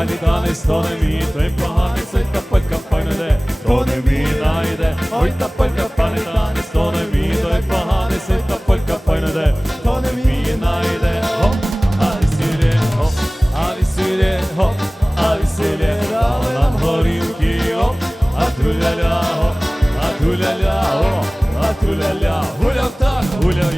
пані танець, то не мій, той поганий цей та полька файна де, то не мій найде, ой та полька, пані танець, то не мій, той поганий цей та полька файна де, то не мій найде, хоп, а весілє, хоп, а весілє, хоп, а весілє, дала нам горілки, хоп, а труляля, хоп, а труляля, хоп, а труляля, гуляв так, гуляв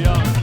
я.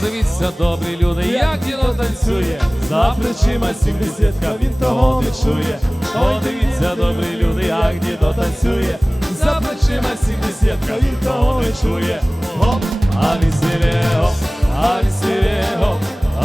Подивіться, добрі люди, як діло танцює, за плечима сімдесятка, він того не чує. Подивіться, добрі люди, як дідо танцює, за плечима сімдесятка, він того не чує. Гоп, а веселє, гоп, а веселє, гоп,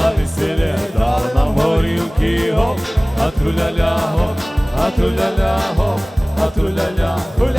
а веселє, дали нам горілки, гоп, а труляля, гоп, а труляля, гоп, а труляля, гуляв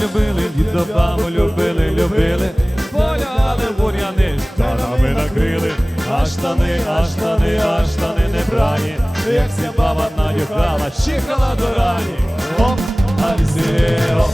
так. Полюбили дідо бабу, любили, любили, поляли бур'яни, штанами накрили, а штани, а штани, а штани не брані, як ся баба надюхала, чихала до рані. Оп, а веселє, оп,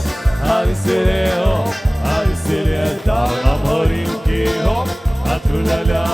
а веселє, оп, а веселє, дав нам горілки, оп, а труляля,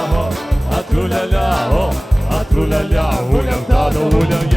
а труляля, а труляля, гуляв тато, гуляв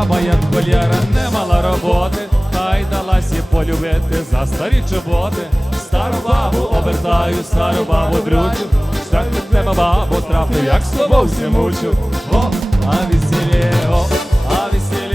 баба, як холєра, не мала роботи, та й далась їй полюбити за старі чоботи. Стару бабу обертаю, стару бабу дрючу, так від тебе бабу трафлю, як з тобою всі мучу. О, а весілє, о, а весілє,